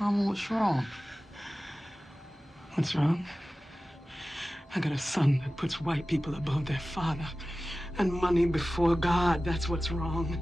Mama, what's wrong? What's wrong? I got a son that puts white people above their father and money before God. That's what's wrong.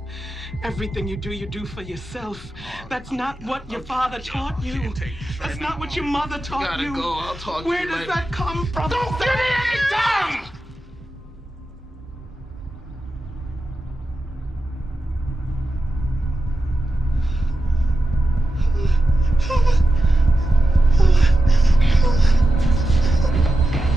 Everything you do, you do for yourself. That's not what your father taught you. That's not what your mother taught you. go. Where does that come from?